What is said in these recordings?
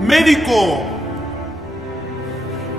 Médico.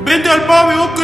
Vente al pave, ok.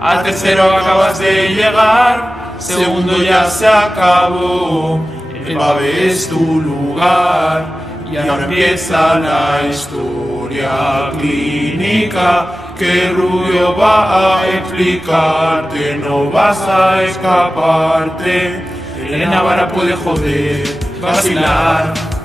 Al tercero acabas de llegar, segundo ya se acabó. El pave es tu lugar y ahora empieza la historia clínica que Rubio va a explicarte. No vas a escaparte. Elena Vara puede joder, vacilar.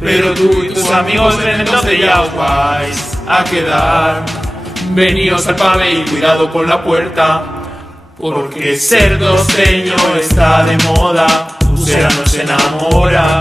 Pero tú y tus amigos en entonces ya os vais a quedar. Veníos al pave y cuidado con la puerta. Porque ser doceño está de moda, Usera no se enamora.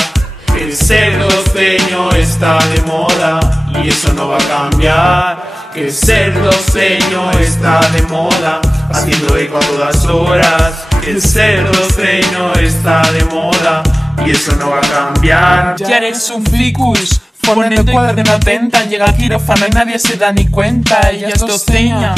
El ser doceño está de moda y eso no va a cambiar. Que ser doceño está de moda, haciendo eco a todas horas. Que ser doceño está de moda y eso no va a cambiar. Ya eres un ficus, poniendo cuaderno atenta, llega al quirófano y nadie se da ni cuenta, ella es doceña.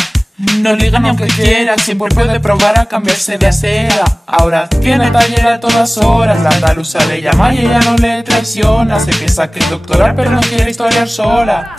No liga ni aunque quiera, siempre puede probar a cambiarse de acera. Ahora tiene taller a todas horas, la andaluza le llama y ella no le traiciona. Se piensa que es doctora, pero no quiere historiar sola.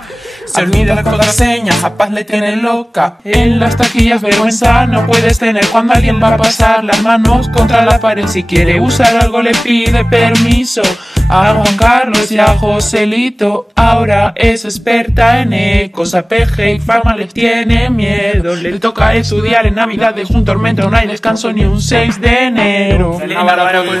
Se olvida la contraseña, capaz le tiene loca. En las taquillas vergüenza no puedes tener cuando alguien va a pasar las manos contra la pared. Si quiere usar algo le pide permiso a Juan Carlos y a Joselito. Ahora es experta en ecos, APG y Farma les tiene miedo. Le toca estudiar en Navidad, es un tormento, no hay descanso ni un 6 de enero. Puede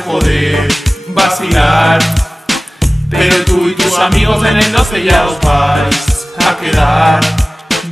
joder, vacilar. Pero tú y tus amigos en el 12 ya os a quedar.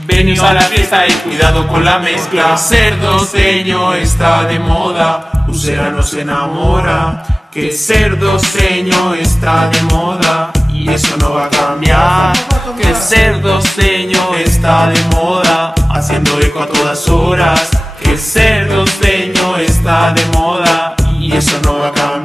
Venís a la fiesta y cuidado con la mezcla. Ser doceño está de moda, Usera no se enamora. Que ser doceño está de moda y eso no va a cambiar. Que ser doceño está de moda, haciendo eco a todas horas. Que ser doceño está de moda y eso no va a cambiar.